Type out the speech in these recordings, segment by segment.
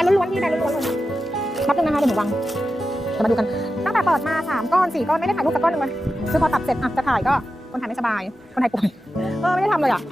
นล้วนๆที่แบรนด์ล้วนๆเลยแป๊บนึงนะคะเดี๋ยวหนูวางจะมาดูกัน ตั้งแต่เปิดมาสามก้อนสี่ก้อนไม่ได้ถ่ายรูปสักก้อนหนึ่งเลยคือพอตัดเสร็จอะจะถ่ายก็คนถ่ายไม่สบาย คนถ่ายป่วยเออไม่ได้ทำเลยอะ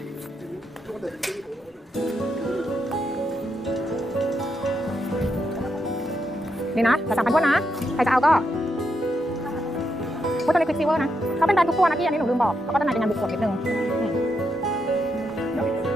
นี่นะแต่สามพันทวนนะ ใครจะเอาก็ว่าตัวนี้ควิกซิเวอร์นะ เขาเป็นแบรนด์ทุกตัวนะพี่ อันนี้หนูลืมบอก เขาก็จะหนเป็นงานบุกกดนิดนึงอืม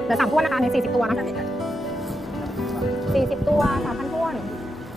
เหลือสามทวนนะคะในสี่สิบตัวนะ สี่สิบตัวสามพันทวน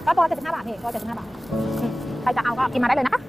ก็ตัวเจ็ดสิบห้าบาทนี่ตัวเจ็ดสิบห้าบาทอืมใครจะเอาก็พิมพ์มาได้เลยนะคะ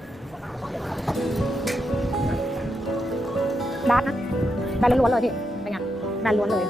ดัดนะแบนล้วนเลยพี่เป็นไงแบนล้วนเลย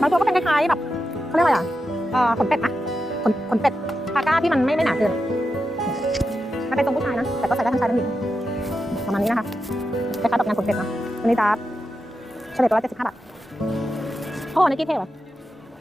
บางตัวก็เป็นคล้ายๆแบบเขาเรียกว่าอะไรอะเอ่อขนเป็ดนะขนขนเป็ดพาก้าที่มันไม่ไม่หนาเกินมันเป็นทรงผู้ชายนะ แต่ก็ใส่ได้ทั้งชายทั้งหญิงประมาณนี้นะคะคล้ายๆแบบงานขนเป็ดนะอันนี้ดาร์เฉลี่ยตัวละเจ็ดสิบห้าบาทโอ้ในกี้เทป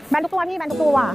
แบนทุกตัวพี่แบนทุกตัวว่ะ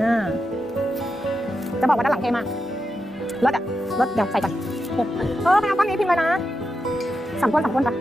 อ่าจะบอกว่าด้านหลังเท่มากรถอะรถเดี๋ยวใส่ก่อนเออไปเอาก้อนนี้พิมพ์เลยนะสามคนสามคนปะ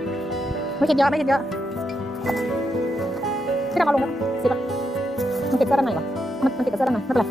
ไม่คิดเยอะไม่คิดเยอะที่เรามาลงสิบอะมันติดเสื้อด้านในวะมันมันติดกับเสื้อด้านในไม่เป็นไร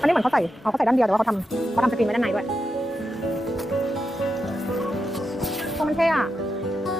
อันนี้เหมือนเขาใส่เขาเขาใส่ด้านเดียวแต่ว่าเขาทำเขาทำสกรีนไว้ด้านในด้วยตัวมันเท่อะ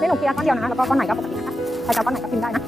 นี่หนูเคลียร์ก้อนเดียวนะ แล้วก็ก้อนไหนก็ปกตินะคะใครจะเอาก้อนไหนก็พิมพ์ได้นะ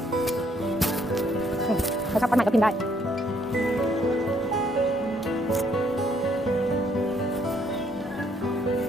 ใครชอบก้อนไหนก็พิมพ์ได้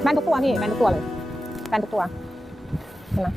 แบนทุกตัวพี่แบนทุกตัวเลยแบนทุกตัวเห็นไหม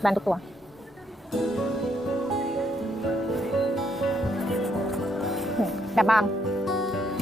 แบนทุกตัวแบบบาง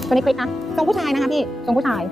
ตัวนี้คลิกนะทรงผู้ชายนะคะพี่ทรงผู้ชาย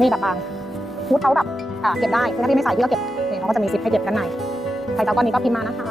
นี่แบบบาง มูดเขาแบบอ่าเก็บได้คือถ้าพี่ไม่ใส่พี่ก็เก็บเนี่ยเขาก็จะมีซิปให้เก็บด้านในใครจะเอาก้อนนี้ก็พิมพ์มานะคะ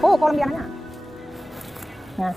โอ้โคลัมเบียนั่นน่ะนะ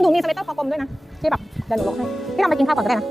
หนูมีสเวตเตอร์คอกลมด้วยนะที่แบบเดี๋ยวหนูลงให้พี่ทำไปกินข้าวก่อนก็ได้นะ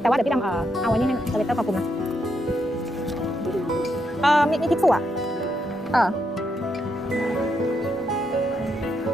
แต่ว่าเดี๋ยวพี่ดำเอ่อเอาไว้นี่ให้หน่อยสเวตเตอร์คอกลมนะเอ่อมีมีทิปสวยเออ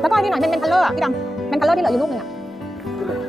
แล้วก็อันนี่หน่อยเป็นเป็นคัลเลอร์อะพี่ดำเป็นคัลเลอร์ที่เหลืออยู่ลูกหนึ่งอะ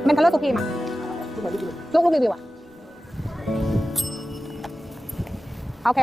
เป็นคัลเลอร์สุพีมอะลูกลูกรีวิวอะ โอเค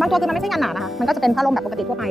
บางตัวคือมันไม่ใช่งานหนานะคะ มันก็จะเป็นผ้าร่มแบบปกติทั่วไป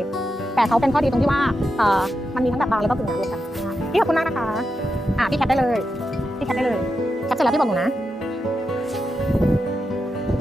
แต่เขาเป็นข้อดีตรงที่ว่าเอ่อมันมีทั้งแบบบางแล้วก็กึ่งหนารวมกันพี่ขอบคุณมากนะคะ อะพี่แคปได้เลย พี่แคปได้เลย แคปเสร็จแล้วพี่บอกหนูนะ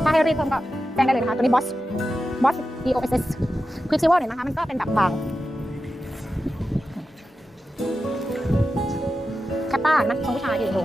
ถ้าให้รีบเพิ่มก็แจ้งได้เลยนะคะ ตัวนี้บอสบอส EOSS ควิกซิเวอร์เนี่ยนะคะ มันก็เป็นแบบบาง ป้านะของผู้ชายอีกดู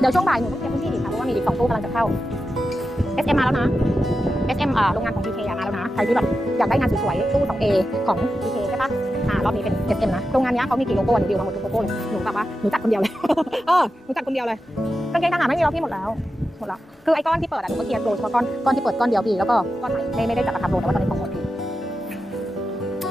เดี๋ยวช่วงบ่ายหนูต้องเคลียร์พื้นที่อีกค่ะเพราะว่ามีอีกสองตู้กำลังจะเข้า SM มาแล้วนะ SM อ่าโรงงานของ PK มาแล้วนะใครที่แบบอยากได้งานสวยๆตู้ 2A ของ PK ใช่ปะอ่ารอบนี้เป็น SM นะโรงงานนี้เขามีกี่โลโก้หนูดิวมาหมดทุกโลโก้เลยหนูแบบว่าหนูจัดคนเดียวเลยเออหนูจัดคนเดียวเลยกางเกงทหารไม่มีแล้วพี่หมดแล้วหมดแล้วคือไอ้ก้อนที่เปิดอะหนูก็เคลียร์โดเฉพาะก้อนก้อนที่เปิดก้อนเดียวพี่แล้วก็ก้อนใหม่ไม่ไม่ได้จัดราคาโปรแต่ว่าตอนนี้ของหมดพี่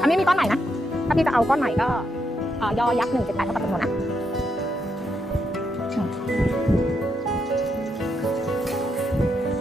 อันนี้มีก้อนใหม่นะถ้าพี่จะเอาก้อนใหม่ก็ ยอยักษ์หนึ่งเจ็ดแปดเท่ากับจำนวนนะอืม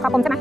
ขอบผมใช่ไหม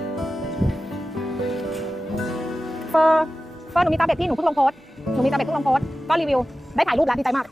เฟอร์เฟอร์หนูมีตาเบ็ดพี่หนูเพิ่งลงโพสหนูมีตาเบ็ดเพิ่งลงโพสก็รีวิวได้ถ่ายรูปแล้วดีใจมาก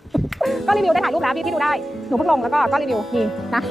ก็รีวิวได้ถ่ายรูปแล้วพี่ที่ดูได้หนูเพิ่งลงแล้วก็ก็รีวิวมีนะ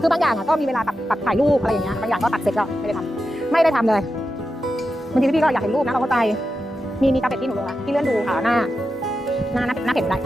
คือบางอย่างอะก็มีเวลาตัดตัดถ่ายรูปอะไรอย่างเงี้ยบางอย่างก็ตัดเสร็จก็ไม่ได้ทำไม่ได้ทำเลยบางทีพี่ก็อยากเห็นรูปนะเราเข้าใจมีมีตาเป็ดที่หนูลงละที่เลื่อนดูค่ะหน้าหน้าหน้าหน้าเห็นได้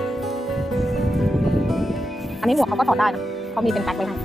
อันนี้หมวกเขาก็ถอดได้นะเขามีเป็นแพ็คไว้ให้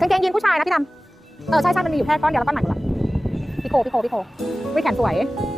กางเกงยีนผู้ชายนะพี่ดำเออใช่ใช่มันมีอยู่แค่ก้อนเดียวแล้วก้อนใหม่หมดละพี่โคพี่โคพี่โควิแขนสวย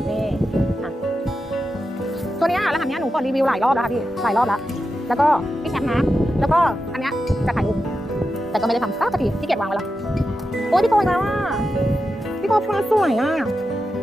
นี่อะตัวนี้ยรหัสเนี้ยหนูกดรีวิวหลายรอบแล้วค่ะพี่หลายรอบแล้วแล้วก็พี่แคปนะแล้วก็อันเนี้ยจะถ่ายรูปแต่ก็ไม่ได้ทำสักทีที่เกียจวางไว้แล้วโอ้ยพี่โกอีกแล้วอะพี่โกฟ้าสวยอะ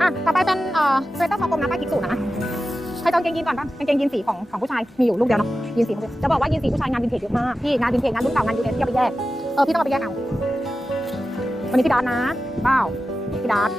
อะต่อไปเป็นเอ่อเวตเตอร์คอกลมนะป้ายกิ๊กสูตรนะ ใคยจะเอากางเกงยีนก่อนป่ะกางเกงยีนสีของของผู้ชายมีอยู่ลูกเดียวเนาะยีนสีของผู้จะบอกว่ายีนสีผู้ชายงานวินเทจเยอะมากพี่งานวินเทจงานรุ่นเก่างานยูเอสที่เอาไปแยกเออพี่ต้องเอาไปแยกเอาวันนี้พี่ดาร์นะเป้าพี่ดาร์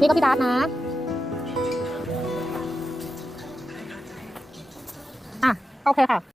นี่ก็พี่ดาร์นะอะโอเคค่ะ